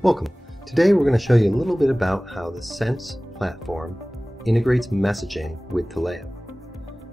Welcome. Today we're going to show you a little bit about how the Sense platform integrates messaging with Taleo.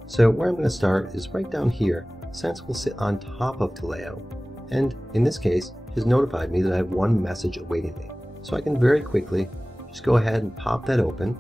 So where I'm going to start is right down here. Sense will sit on top of Taleo, and in this case has notified me that I have one message awaiting me. So I can very quickly just go ahead and pop that open,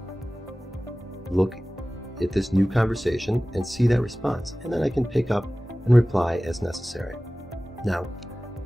look at this new conversation and see that response, and then I can pick up and reply as necessary. Now,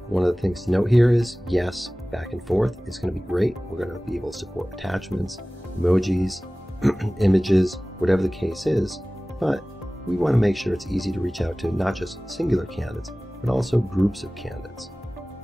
one of the things to note here is yes, back and forth is going to be great. We're going to be able to support attachments, emojis, images, whatever the case is, but we want to make sure it's easy to reach out to not just singular candidates, but also groups of candidates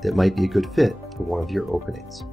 that might be a good fit for one of your openings.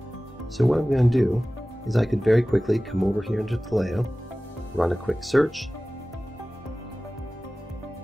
So what I'm going to do is I could very quickly come over here into Taleo, run a quick search,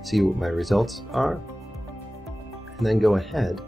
see what my results are, and then go ahead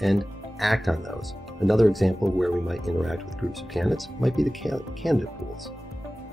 and act on those. Another example where we might interact with groups of candidates might be the candidate pools.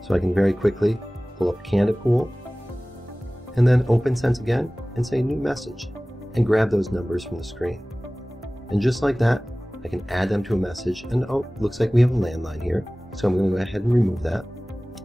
So I can very quickly pull up candidate pool and then open Sense again and say new message and grab those numbers from the screen. And just like that, I can add them to a message and oh, looks like we have a landline here. So I'm going to go ahead and remove that.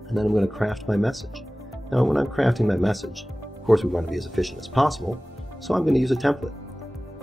And then I'm going to craft my message. Now when I'm crafting my message, of course we want to be as efficient as possible, so I'm going to use a template.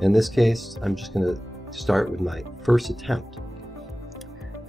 In this case, I'm just going to start with my first attempt.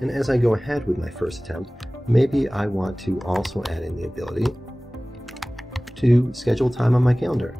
And as I go ahead with my first attempt, maybe I want to also add in the ability to schedule time on my calendar.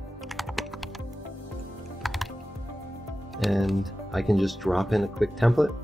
And I can just drop in a quick template.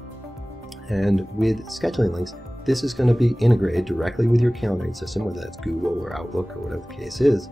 And with scheduling links, this is going to be integrated directly with your calendaring system, whether that's Google or Outlook or whatever the case is,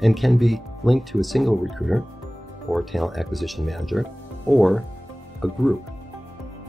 and can be linked to a single recruiter or talent acquisition manager or a group.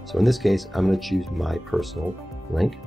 So in this case, I'm going to choose my personal link.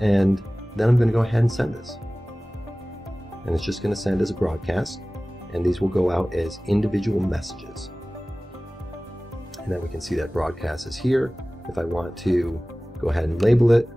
And then I'm going to go ahead and send this. And it's just going to send as a broadcast. And these will go out as individual messages. And then we can see that broadcast is here. If I want to go ahead and label it,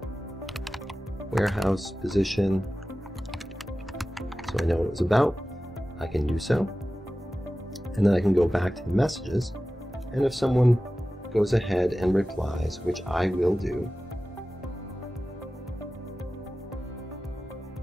warehouse position, so I know what it was about, I can do so. And then I can go back to the messages and if someone goes ahead and replies, which I will do,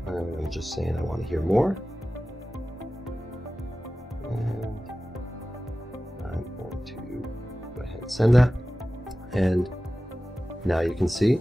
I'm just saying I want to hear more. And I'm going to go ahead and send that. And now you can see,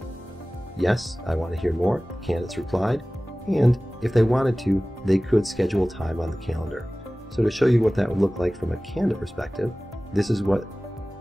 yes, I want to hear more. The candidates replied. And if they wanted to, they could schedule time on the calendar. So to show you what that would look like from a candidate perspective, this is what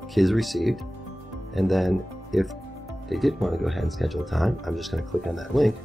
kids received. And then if they did want to go ahead and schedule a time, I'm just going to click on that link.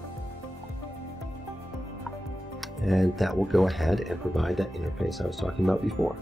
And that will go ahead and provide that interface I was talking about before.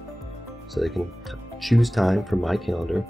So they can choose time from my calendar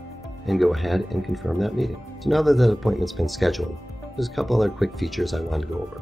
and go ahead and confirm that meeting. So now that that appointment's been scheduled, there's a couple other quick features I wanted to go over.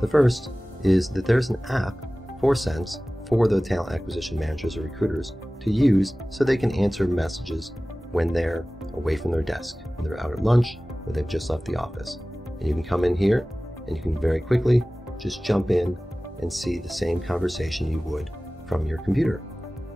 The first is that there's an app for Sense for the talent acquisition managers or recruiters to use so they can answer messages when they're away from their desk, when they're out at lunch, or they've just left the office. And you can come in here and you can very quickly just jump in and see the same conversation you would from your computer.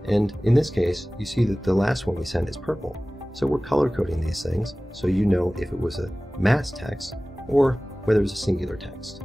And in this case, you see that the last one we sent is purple. So we're color coding these things so you know if it was a mass text or whether it was a singular text.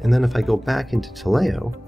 And then if I go back into Taleo,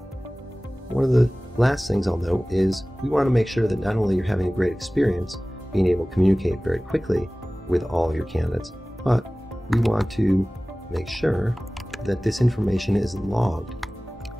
one of the last things I'll note is we want to make sure that not only you're having a great experience, being able to communicate very quickly with all your candidates, but we want to make sure that this information is logged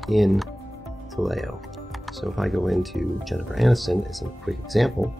in Taleo. So if I go into Jennifer Aniston as a quick example,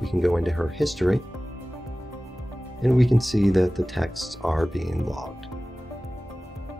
we can go into her history and we can see that the texts are being logged.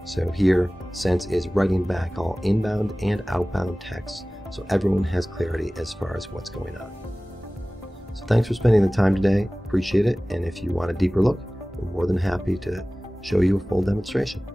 So here, Sense is writing back all inbound and outbound texts so everyone has clarity as far as what's going on. So thanks for spending the time today. Appreciate it. And if you want a deeper look, we're more than happy to show you a full demonstration.